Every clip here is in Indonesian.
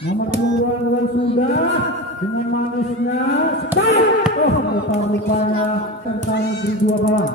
nomor dua sudah dengan manisnya start! Oh rupa-rupanya tentang negeri dua bawah.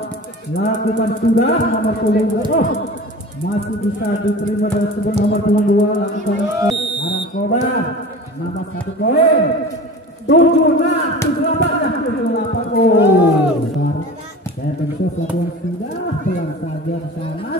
Lakukan sudah nomor punggung oh masih bisa diterima dari sebuah nomor punggung dua. Lakukan arang kobar nambah satu poin. Tujuh nah tujuh delapan dah tujuh delapan. Oh besar dan bentuk lakukan sudah pelan saja di sana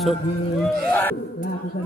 lakukan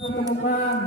penumpang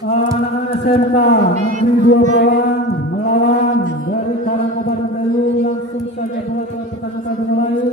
anak-anak SMK negeri dua bawang melawan dari Karangkobar Dayu langsung saja bola pertandingan dimulai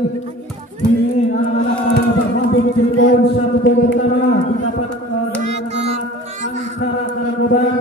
kini anak-anak menjadi poin satu gol pertama didapat dari anak-anak Angkara Karangkobar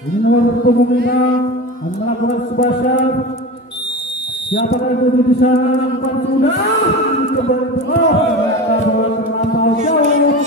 ini nomor punggung lima melakukan sebuah Siapa yang itu di sana lakukan sudah oh jauh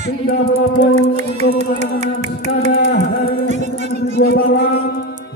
tiga bola untuk anak-anak sekada dari di dua bawah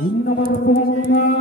ini nomor punggung lima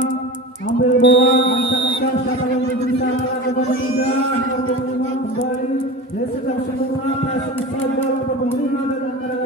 ambil bola ancang-ancang siapa yang itu lakukan sudah nomor lima kembali dia sedang semua pressing saja nomor lima dan antara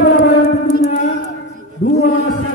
bola yang tentunya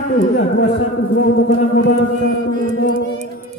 satu ya dua satu dua untuk anak satu untuk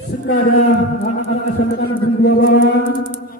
sekada anak-anak SMK negeri dua bawah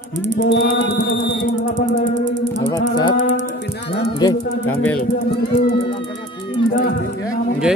ini di nomor delapan dari Ankara yang Oke, ambil. Oke.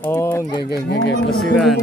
Oh, nggih nggih nggih, pelesiran.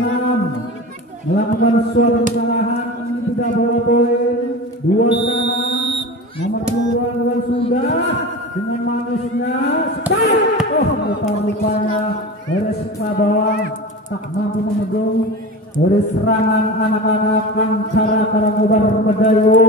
melakukan suatu kesalahan tidak poin dua dari serangan anak-anak Angkara Karangkobar Medayu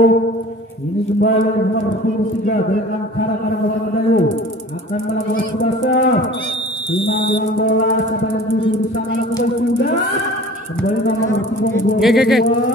ini kembali nomor 23 dari Angkara Karangkobar Medayu akan melakukan subasa pengambilan bola siapa yang tuju di sana lakukan sudah kembali nomor punggung dua Oke, oh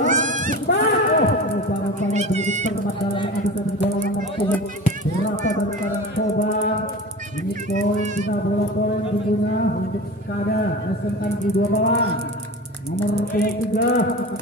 rupa-rupanya begitu cermat dalam bola nomor punggung berapa dari Karangkobar ini poin kita bola poin tentunya untuk Skada SMK di dua bawah nomor punggung tiga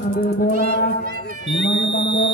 ambil bola. Bang bola.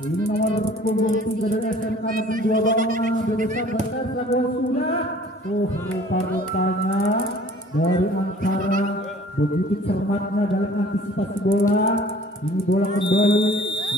Ini nomor punggung tiga dari SMK negeri dua bawah besar besar lakukan sudah oh rupa-rupanya dari Ankara begitu cermatnya dalam antisipasi bola ini bola kembali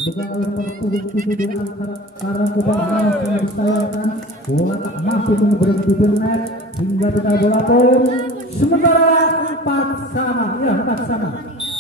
dipegang oleh nomor punggung tujuh dari Ankara Karangkobar langsung disayangkan bola tak mampu menyeberang bibir net hingga kita bola poin sementara empat sama ya empat sama.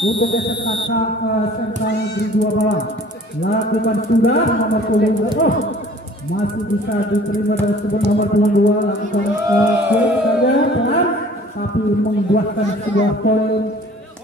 Untuk SMK uh, SMK negeri dua bawah lakukan sudah nomor punggung oh masih bisa diterima dari sebuah nomor punggung dua. Lakukan uh, saja tapi membuahkan sebuah poin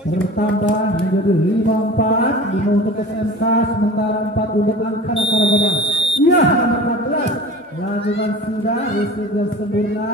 bertambah menjadi 5-4 lima untuk SMK sementara 4 untuk Angkara Karangkobar iya nomor 14 lakukan sudah receive yang sempurna.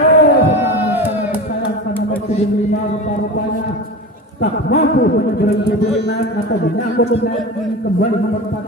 Oh nomor 5 tak mampu menyeberang bibir net atau menyangkut net ini kembali nomor 14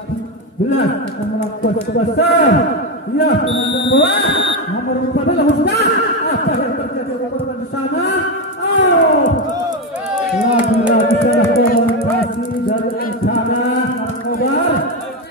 akan melakukan iya pengambilan bola nomor 14 sudah terjadi di Ancana Narkobar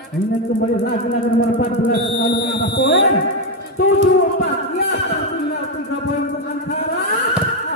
ini kembali lagi-lagi nomor 14 lalu menambah poin. 7-4 ya tertinggal 3 poin untuk Ankara.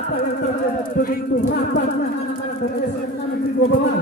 Apa yang terjadi? Begitu rapatnya anak-anak dari SMK negeri bawah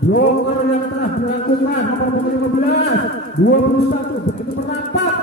bloker yang telah dilakukan nomor punggung 15 21 begitu merapat.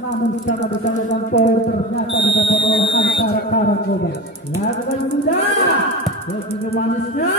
Namun secara disalurkan poin ternyata didapat oleh Ankara Karangkobar lakukan sudah begitu manisnya.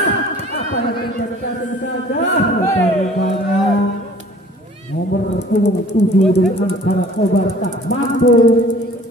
Apa yang kasih saja rupa-rupanya nomor punggung 7 dari Ankara Kobar tak mampu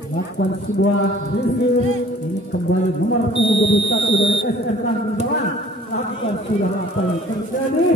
melakukan sebuah receive ini kembali nomor punggung 21 dari SMK di bawah lakukan sudah apa yang terjadi?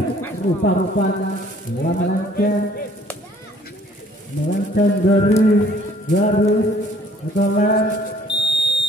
Rupa-rupanya melenceng melenceng dari garis atau lem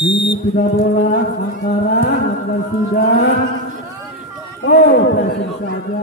ini tidak bola Angkara lakukan sudah oh pressing saja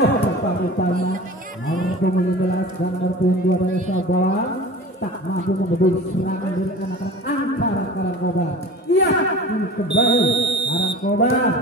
oh rupa-rupanya nomor punggung 15 dan nomor 2 dari Sabang tak mampu membobol serangan dari anak-anak Angkara Karangkobar iya ini kembali Karangkobar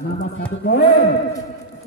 nambah satu poin.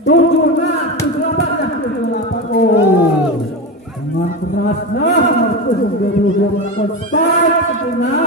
Tujuh enam tujuh delapan ya tujuh delapan. Oh dengan kerasnya nomor tujuh dua puluh dua sempurna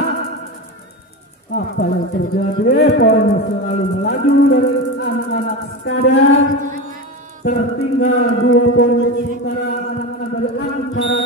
apa yang terjadi? Poin selalu melaju dari anak-anak sekadar. Tertinggal dua poin sementara anak-anak dari Ankara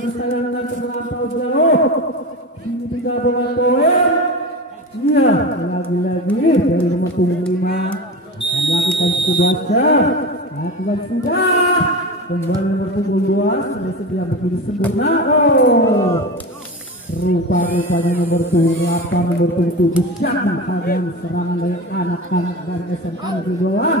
menghadang serangan dari anak-anak dari SMK Negeri Golan.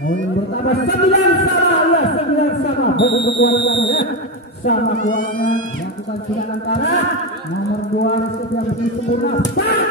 Poin bertambah 9 sama, ya 9 sama. Begitu kuatnya ya. Sama kuatnya lakukan sudah antara nomor 2 setiap berdiri sempurna. Pak!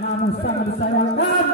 Namun sangat disayangkan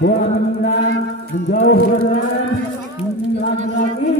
bola menendang menjauh dari ini lagi-lagi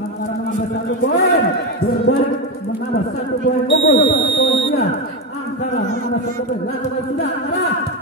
antara menambah satu poin berbalik menambah satu poin unggul satu poinnya antara menambah satu poin lakukan sudah antara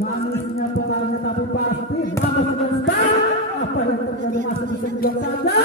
manisnya petarnya tapi pasti sudah start apa yang terjadi masih bisa juga saja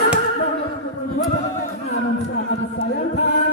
namun sangat disayangkan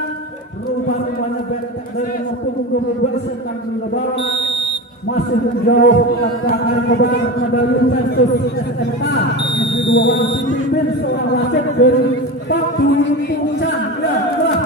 rupa-rupanya dari nomor punggung 22 sekarang di bawah masih menjauh akan kembali kembali versus SMK Negeri Dua Wangsi pimpin seorang wasit dari Pak Dwi Puncang ya ya.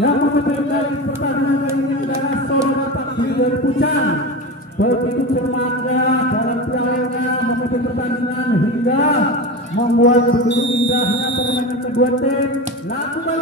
Yang memimpin dari pertandingan ini adalah saudara Pak dari Puncang begitu cermatnya dalam pilihannya memimpin pertandingan hingga membuat begitu indahnya permainan kedua tim lakukan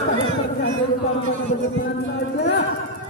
sudah terjadi di parutan berjalan saja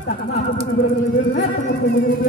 tak mampu berbeda nomor punggung 12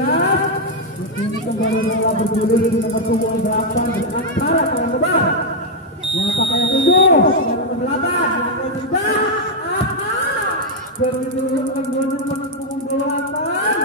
ini kembali bola bergulir di nomor punggung 8 di antara yang pakai yang tujuh nomor 8 yang sudah begitu punggung 8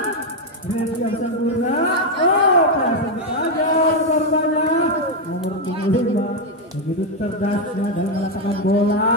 Yang sempurna oh pasang saja nomor punggung 5 begitu cerdasnya dalam meletakkan bola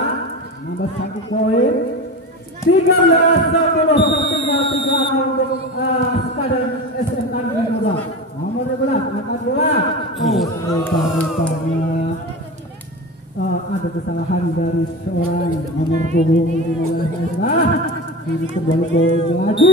nambah satu poin 13 10 tertinggal 3 untuk sekadar SMK Negeri Dua. Nomor 12 angkat bola. Oh, rupa-rupanya uh, ada kesalahan dari seorang nomor punggung 15 SMK. Ini kembali ke melaju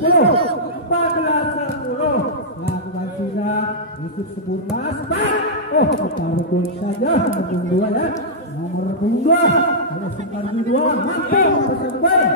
14 10. 14 10. Lakukan sudah. Yusuf sempurna. Oh, kita saja. Nomor punggung 2 ya. Nomor 2 ada dua. Mampu sampai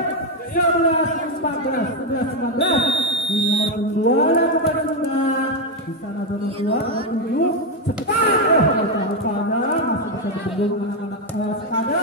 11 14 11 14 di nomor punggung 2 lakukan sudah. Di sana nomor 2 nomor punggung cepat. Oh rupanya masih bisa anak-anak sekada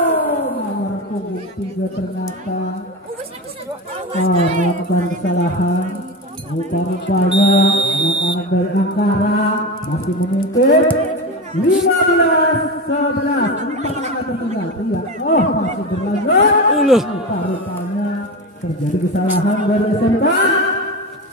oh nomor punggung 3 ternyata rupa-rupanya anak-anak dari masih memimpin 15 11 empat angka tertinggal iya oh masih berlanjut rupa-rupanya terjadi kesalahan dari SMK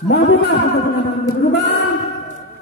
mampukah untuk menambahkan kedudukan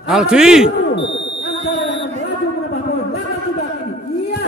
Aldi! Angkara yang melaju menambah poin ini iya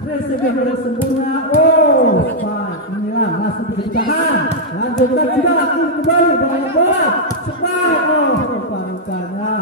Presiden sudah sempurna oh Pak inilah masih bisa ditahan lanjutkan sudah kembali dengan bola. Cepat oh rupa-rupanya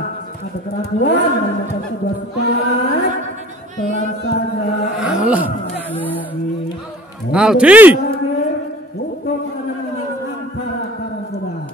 ada keraguan dan dapat sebuah spike pelan saja Alah. lagi Aldi. untuk anak-anak Angkara Karangkobar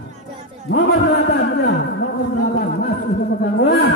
nomor 8 ya nomor 8 masih memegang bola.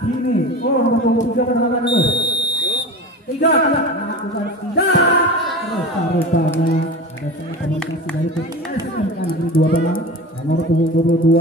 Kini oh nomor 3 memegang itu tiga tiga lakukan tidak dari PSMK Negeri Dua nomor punggung 22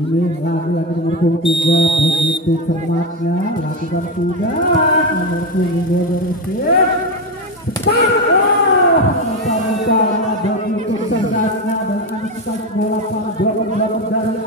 ini lagi-lagi nomor punggung 3 begitu cermatnya lakukan sudah nomor punggung 22 cepat oh begitu dan bola dari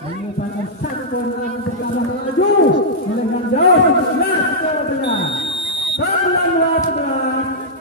menyebabkan satu jauh 11 kemudian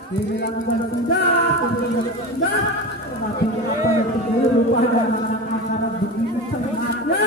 19 11 ini lakukan sudah kemudian sudah tetapi apa yang terjadi lupa dan anak-anak begitu cermatnya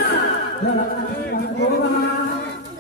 dalam antisipasi bola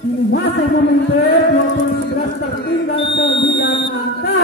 ini masih memimpin 20 11 tertinggal 9 angka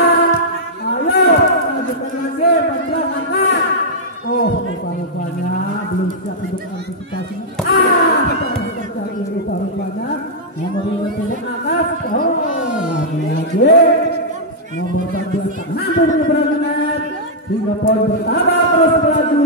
ayo lanjutkan lagi rupa-rupanya belum siap untuk antisipasi. Terjadi rupa-rupanya nomor lima punya atas. Lagi-lagi nomor 14 tak mampu menyeberang net. Hingga poin bertambah terus melaju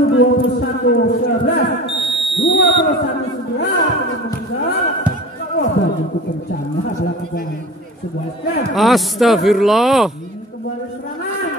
21 11. 21 11 Oh, begitu kencangnya melakukan sebuah. Astagfirullah. Kembali serangan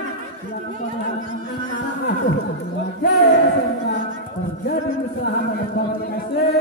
terjadi kesalahan dalam bawah kasih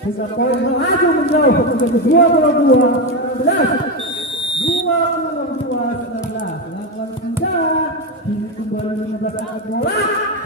bisa poin melaju menjauh menjadi 22 19 22 19 lakukan senjata kini kembali 15 angkat bola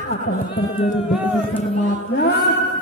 apa yang terjadi cermatnya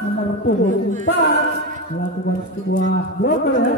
nomor punggung 4 melakukan sebuah bloker ya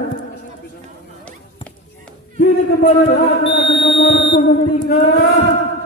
Kini kembali lagi-lagi nomor punggung tiga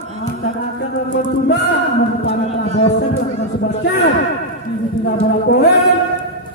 Akan-akan mencoba Merupakan telah bosan melakukan sebuah share Kini tidak bola poin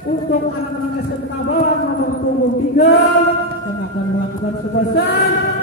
Untuk anak-anak SMK bawah nomor punggung tiga Yang akan melakukan sebuah share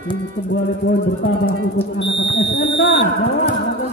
Ini kembali poin bertambah untuk anak-anak SMK.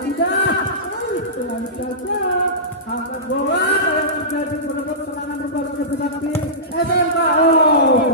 Tidak. Saja. Angkat bola yang terjadi seperti SMK. Oh,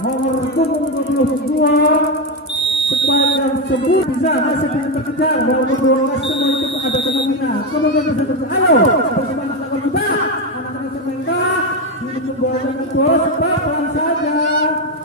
nomor punggung 22 sepanjang sembuh bisa masih bisa terkejar walaupun semua itu ada kemungkinan kemudian bisa terkejar ayo bagaimana lakukan kita bola sebab pelan saja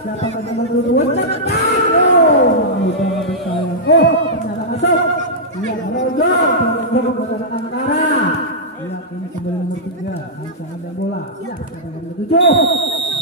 siapa yang nomor 22 cepat oh mudah banget sayang oh ternyata masuk iya Rojo Rojo pada Angkara Iya, ini kembali nomor tiga, Angka ada bola. Ya, ada nomor tujuh.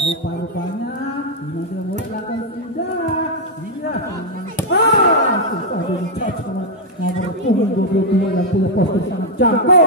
Rupa-rupanya nanti nomor delapan sudah. Iya, ah, susah dicat sama nomor punggung dua puluh dua yang punya postur sangat jago.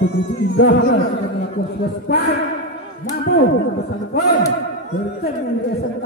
Begitu indahnya kita melakukan sebuah. Mampu menambah satu poin dari tim yang di SMK.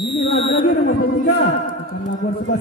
Ini lagi-lagi nomor tiga. Akan melakukan sebuah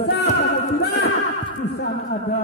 ada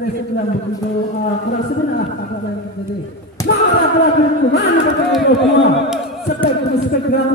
Presiden yang begitu uh, kurang sebenar. Apa yang terjadi. Maka telah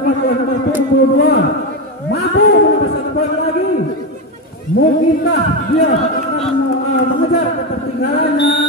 kepada oleh nomor punggung dua. Mampu lagi. Mungkinkah dia akan uh, mengejar ketertinggalannya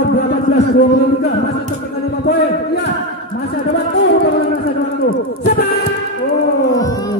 Sementara skor 18-23 masih tertinggal 5 poin. Iya masih ada waktu. Masih ada waktu? Cepat Oh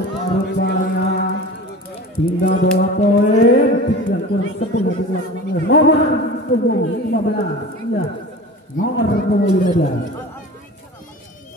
bola poin. Tiga kurang sepuluh dilakukan oleh nomor punggung 15 Iya nomor punggung 15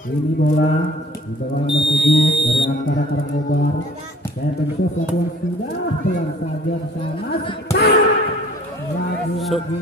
ini bola di bawah nomor 7 dari Angkara Karangkobar saya tentu lakukan sudah. Pelan saja ke sana lagi-lagi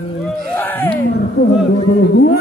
nomor punggung 22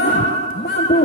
mampu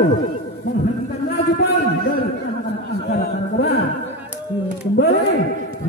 menghentikan laju poin dari Angkara ini kembali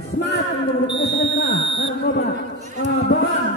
Smart menurut SMK Karangkobar uh, Babang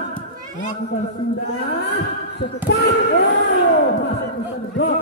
lakukan sudah cepat oh masih bisa blok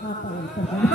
apa yang terjadi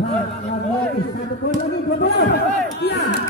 benar lagi satu poin lagi dua poin iya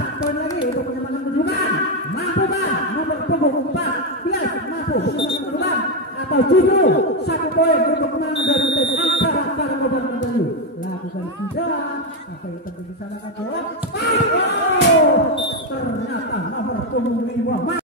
justru satu poin untuk kemenangan dari tim Angkara Karangkobar Mentayu lakukan sudah apa yang terjadi di sana kan